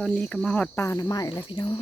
ตอนนี้ก็มาหอดปลาหน้ำไม้แล้วพี่น้อง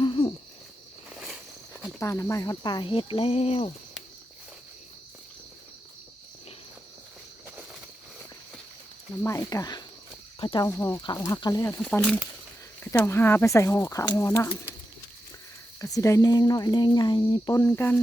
หอดปลาหน้ำไม้หอดปลาเฮ็ดแล้วหน้ำไม้กะเขาเจ้าห่อขาวหักกันแล้วทั้งปลาลุงเขาเจ้าหาไปใส่ห่อขาวห่อนังก็สิได้แนงหน่อยแนงใหญ่ปนกัน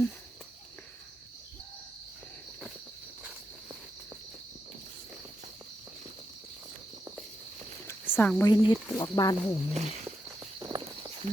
สั่งบริเฮ็ดปลวกบานหงเลย อื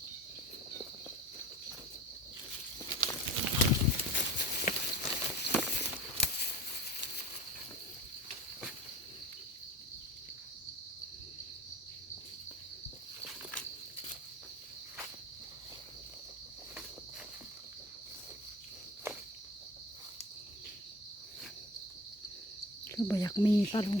คือบ่อยากมีป้าลุง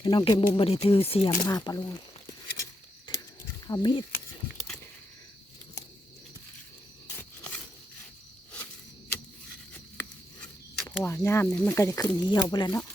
นี่น้องเกมบุมบดีถือเสียมมาป้าลุงเอามีดเพราะว่าย่ามเนี่ยมันก็จะขึ้นเหี่ยวไปแล้วเนาะ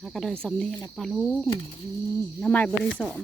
หาก็ได้สำนีแหละปลาลุงน้ำไม้บริสอม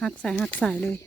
หักใส่หักใส่เลย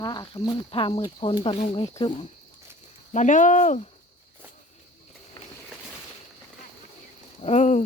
ผ้าขมืดผ้ามืดพลปลาลุงไอ้ขึ้นมาเด้อเออ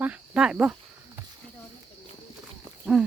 ปะได้บ่อืม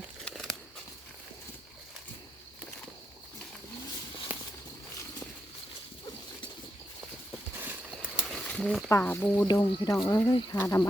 บูป่าบูดงพี่น้องเอ้ยหาทำไม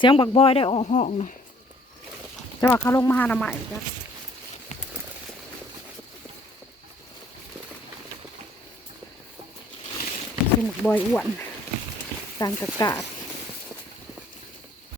เสียงบักบอยได้ออกห้องนะจะว่าเขาลงมาหาหน้าใหม่จ้ะเสียงบักบอยอ้วนจางกะกาด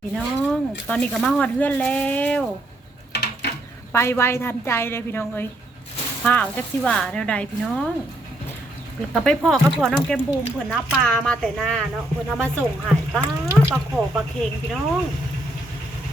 พี่น้อง ตอนนี้ก็มาหอดเพื่อนแล้ว ไปไวทันใจเลยพี่น้องเอ้ยผ้าเอาจักสิว่าแนวใดพี่น้อง ก็ไปพ่อกับพ่อน้องแก้มบูมเพิ่อนเอาปลามาแต่หน้าเนาะเพิ่อนเอามาส่งหายปลาปลาโขปลาเค็งพี่น้อง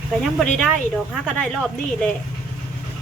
ก็ยังบ่ได้ได้ดอกฮะก็ได้รอบนี้แหละ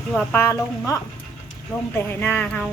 ที่ว่าปลาลงเนาะลงแต่ให้หน้าเฮา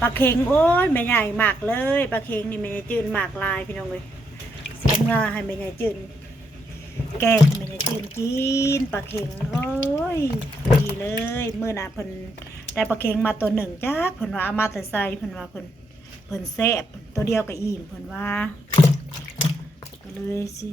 ปลาเค็งโอ้ยแม่ใหญ่มากเลยปลาเค็งนี่แม่ใหญ่จืนมากลายพี่น้องเลยเสียงาให้แม่ใหญ่จืนแกงให้แม่ใหญ่จืนกินปลาเค็งโอ้ยดีเลยเมื่อน่ะเพิ่น แต่ปลาเค็งมาตัวหนึ่งจ้าเพิ่นว่าเอามาแต่ใส่เพิ่นว่าเพิ่นเพิ่นแซ่บตัวเดียวกับอิ่มเพิ่นว่า ก็เลยสิ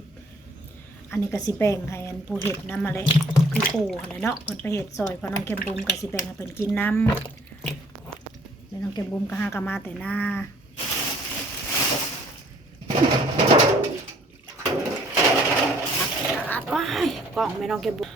อันนี้ก็สิแบ่งให้อันผู้เห็ดน้ำมาเลยคือปู่หั่นะเนาะเพิ่นไปเห็ดซอยพอน้องเก็มบุมก็สิแบ่งให้เพิ่นกินน้ำแล้วน้องเก็มบุมก็หากมาแต่หน้าอากาศว้ายกล่องไม่น้องเก็มบุม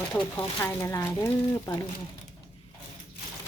อโทษขออภัยละลายๆเด้อป้าลุง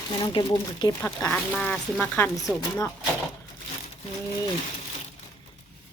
แม่น้องแกบุมก็เก็บผักกาดมาสิมาขันสมเนาะนี่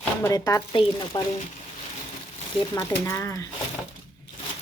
ต้องบริตัดตีนออกป้าลุงเก็บมาแต่หน้า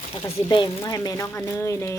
แล้วก็สิแบ่งมาให้แม่น้องอเนยเน่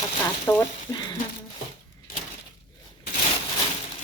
ผักกาดตด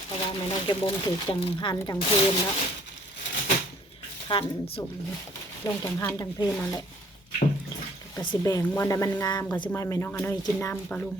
เพราะว่าแม่น้องแกบุมถือจังหันจังเพลนเนาะ ขันสุ่มลงจังหันจังเพลนั่นแหละก็สิแบ่งมันได้มันงามก็สิมาให้แม่น้องอันน้อยกินน้ำปลาลุง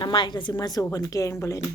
น้ำไม้ก็สิมาสู่ผลแกงบ่เลน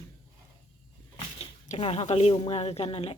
จังหน่อยเขาก็ริ้วเมื่อคือกันนั่นแหละ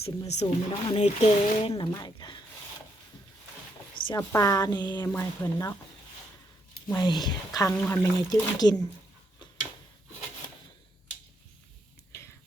สิมาสู่แม่น้องอันน้อยแกงน้ำไม้ก็สิเอาปลาเนี่ยมาให้เพิ่นเนาะไว้คังให้แม่ยายจื้อกิน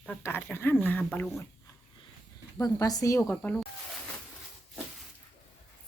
ประกาศกันห้ามงามปลาลุงเบิ่งปลาซิวก่อนปลาลุง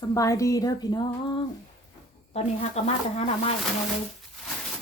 สบายดีเด้อพี่น้อง ตอนนี้ฮักก็มาแต่หาหน่อไม้พี่น้องเลย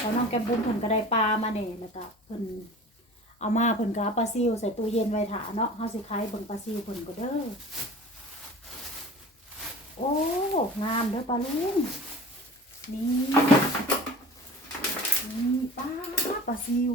ตอนน้องแก้มบุ้มเพิ่นก็ได้ปลามาเนี่ยแล้วก็เพิ่นเอามาเพิ่นก็ปลาซิวใส่ตู้เย็นไว้ถาเนาะเฮาสิขายเบิ่งปลาซิวเพิ่นก็เด้อโอ้งามเด้อปลาลุงนี่นี่ปลาปลาซิว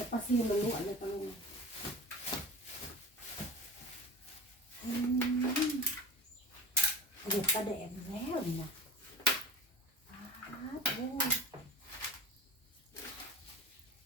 แต่ปลาซิวล้วานเลยปลาลุงเด็ดปลาแดงแล้วนี่นะ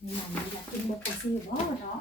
นี่อย่างนี้อยากกินแบบปลาซิวเนาเนาะ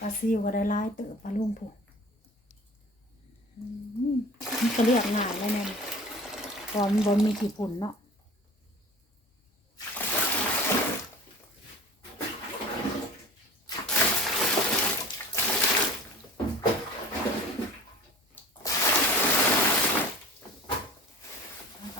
ปลาซิวก็ได้ลายเติบปลาลุงผูกมันก็เรียกง่ายแล้วเนี่ยเพรามันบ่มีขี้ฝุ่นเนาะ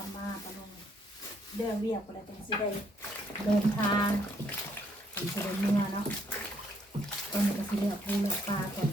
แล้วก็มาปลาลุงเดินเวียกไปแล้วจังสิได้เดินทางถึงจะได้เมื่อเนาะตอนนี้ก็สิเลือกปูเลือกปลาก่อน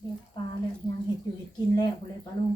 เลือกปลาเลือกยังเห็ดอยู่เห็ดกินแล้วเลยปลาลุง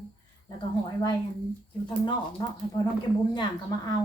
แล้วก็หอยไว้อันอยู่ทางนอกเนาะให้พอน้องแกมบุ้มย่างก็มาเอา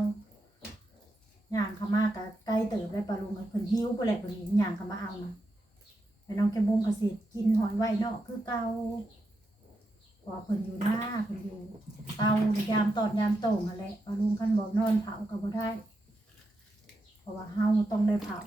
ย่างเขามากับไก่เติบได้ปลาลุงเพิ่นหิวไปเลยเพิ่นย่างเขามาเอานะไปน้องแกมบุ้มก็สิกินหอยไว้เนาะคือเก่าเพราะว่าเพิ่นอยู่หน้าเพิ่นอยู่เตายามตอนยามโต่งอะไรปลาลุงคันบอกนอนเผาก็บ่ได้ เพราะว่าเฮาต้องได้เผา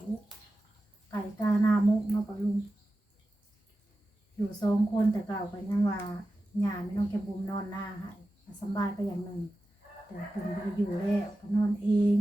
ไก่กาหนามุกเนาะปลาลุงอยู่สองคนแต่เก่าก็ยังว่าหยาไม่ต้องแกบุมนอนหน้าให้สบายไปอย่างหนึ่งแต่เพิ่นบ่อยู่แล้วก็นอนเอง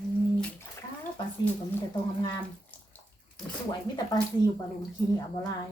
นี่อ้าปลาซิวก็มีแต่ตรงงามๆสวยมีแต่ปลาซิวปลาลุงคิงอับบลาย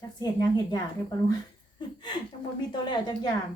จักเสียดยังเห็ดหยาเด้อปลาลุงจังบ่มีตัวแล้วจักอย่าง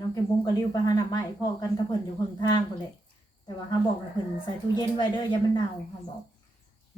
น้องเก็บบงกระลิ้วไปหาหน้าไม้พ่อกันกับเพิ่นอยู่ข้างทางพุ่นแหละแต่ว่าเขาบอกให้เพิ่นใส่ตู้เย็นไว้เด้ออย่ามันเน่าเขาบอก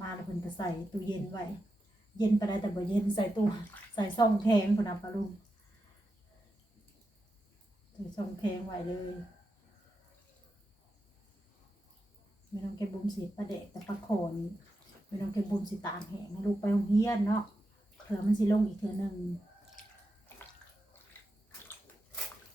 มาแล้วเพิ่นก็ใส่ตู้เย็นไว้ เย็นไปได้แต่บ่เย็นใส่ตู้ใส่ซ่องแพงพุ่นน่ะปลาลุง ใส่งแพงไว้เลยไม่ต้องเก็บบุมสีประเดะแต่ปลาโขนไม่ต้องเก็บบุมสีตางแหงลูกไปโรงเรียนเนาะเผื่อมันสิลงอีกเทือหนึ่ง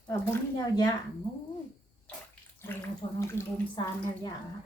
แต่บุมมีแนวอย่างโอ้ยเดี๋ยวพอน้องกินบุมซานแนวอย่างค่ะ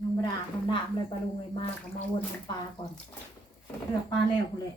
น้องบดา น้ำเลยปลาลุงเลยมากมาวนปลาก่อนเลือกปลาแล้วคุณเลย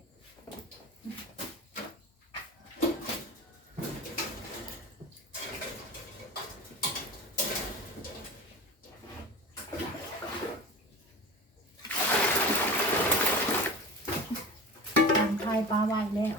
ทำไข่ปลาไว้แล้ว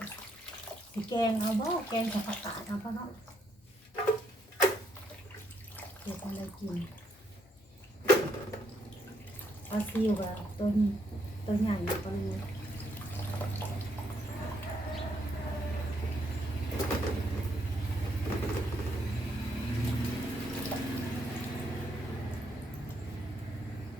สิแกงเอาบ่แกงกับผักกาดเอาเพราะเนาะเดี๋ยวอะไรกิน ปลาซิวกับตัวนี้ตัวใหญ่ปลาลู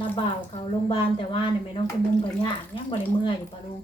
มาบ่าเขาโรงพยาบาลแต่ว่าเนี่ยไม่ต้องจมุงกับยากยังบ่ได้เมื่อยอยู่ปลาลู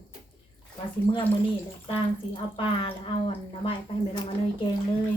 ว่าสิเมื่อมื้อนี้เลยต่างสิเอาปลาแล้วเอาอันน้ำใบไปให้ไม่ต้องเอาเนยแกงเลย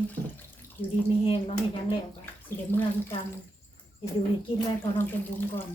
อยู่ดีไม่แห้งเนาะเห็นยังแล้วก็สิได้เมื่อคือกันเห็ดอยู่เห็ดกินไว้เขาต้องเป็นบุญก่อน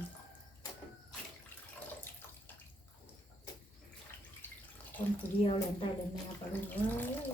คนผู้เดียวเล่นได้เล่นแนวปลาลุงเอ้ย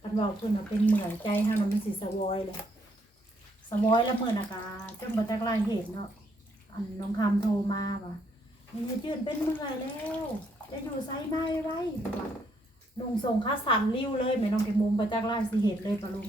คันบอกเพิ่นว่าเป็นเหมือนใจให้มันมันสิสวอยเลยสวอยแล้วเมื่อนากาจนบัจักลายเหตุเนาะอันน้องคำโทรมาว่านี่จะจืดเป็นเมื่อยแล้ว จะอยู่ไซไม้ไว้ว่านุ่งส่งข้าสันริ้วเลยแม่น้องเก็บมุมบัจักลายสิเหตุเลยปลาลุง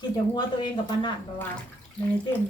คิดจะหัวตัวเองกับปานนันแบบว่าเมเต้น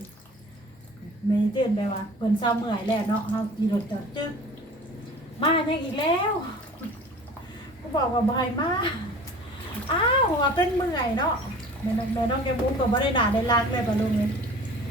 เมเต้นแบบว่าเพิ่นเศร้าเมื่อยแล้วเนาะเฮาขี่รถจอดจึ๊กมาเนี่ยอีกแล้วกูบอกว่าบายมาอ้าวว่าเป็นเมื่อยเนาะแม่น้องแม่น้องแกมุ้งก็บ่ได้ด่าได้รักเลยปะลุงเลย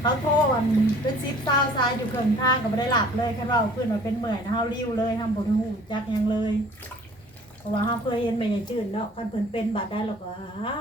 เขาโทษวันเป็นซิปเศร้าซ้ายอยู่เคิงทางก็บ่ได้หลับเลยแค่เราเพื่อนมาเป็นเหมื่อยนะเฮาริ้วเลยทำบ่ได้หูจักยังเลย เพราะว่าเฮาเคยเห็นแม่ยายจืดแล้วคันเพิ่นเป็นบาดได้แล้วก็อ้า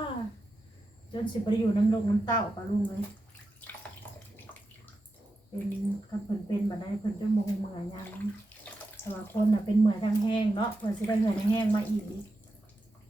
จนสิบ่ได้อยู่น้ำลงน้ำเต้าปะลุงเลยเป็นคันเพิ่นเป็นบาดได้เพิ่นจนบ่ฮู้เมื่อยยังแต่ว่าคนน่ะเป็นเหมื่อยทางแห้งเนาะเพิ่นสิได้เหมื่อยทางแห้งมาอีก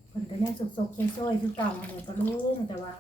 เพิ่นก็ยังสุกๆซอยๆคือเก่าเลยปะลุงแต่ว่า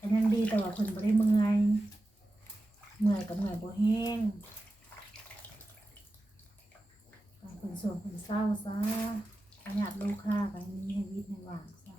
ก็ยังดีแต่ว่าเพิ่นบ่ได้เมื่อย เมื่อยกับเมื่อยบ่แห้งการเพิ่นส่วนเพิ่นเศร้าซะประหยัดลูกค้าไปนี้ให้วิทย์ให้ว่างซะ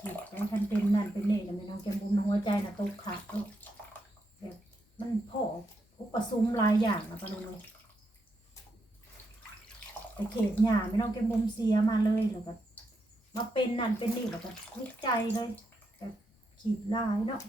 คิดได้ทันเป็นนั่นเป็นนี่แล้วแม่น้องแก้มบุมหัวใจนะตกขาดโลกแบบมันโผล่อุปสุมหลายอย่างนะปะลุงเลยไปเขตหยาไม่ต้องเก็บมุมเสียมาเลยแล้วก็มาเป็นนั่นเป็นนี่แล้วก็วิจัยเลย ขีดลายเนาะ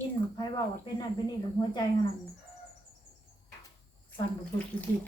ยินไพ่ว่าว่าเป็นนั่นเป็นนี่แล้วหัวใจขนาดสั่นบุบบุบดิบดิบ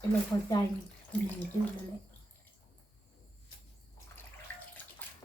ก็เลยพอใจคุณหนูจืดนั่นแหละ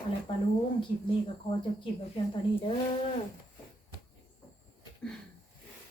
อะไรปะลุงคลิปนี้ก็ขอจบคลิปไว้เพียงเท่านี้เด้อ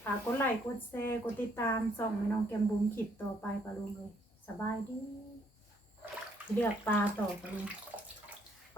ฝากกดไลค์กดแชร์กดติดตามส่องแม่น้องแกมบุ้มคลิปต่อไปปะลุงเลย สบายดี เลือกปลาต่อปะลุง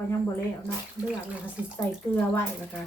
ก็ยังบ่เละเนาะเลือกเลยค่ะสิใส่เกลือไว้แล้วก็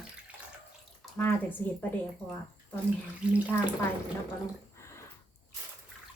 มาแต่สีเห็ดประเดะเพราะว่าตอนนี้มีทางไปอยู่เนาะปะลุง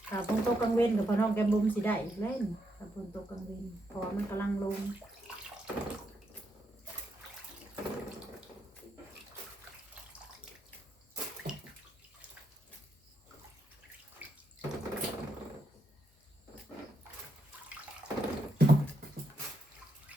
ถ้าฝนตกกลางเว้นกับพ่อน้องแกมบุ้มสิได้เล่นถ้าฝนตกกลางเว้นเพราะว่ามันกำลังลง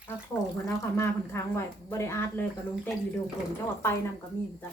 ถ้าโผล่มัน เอาขามาผนค้างไว้บริอาร์ตเลยกับลุงเต้นอยู่โดงผมเจ้าว่าไปนำกับมีมจ้ะ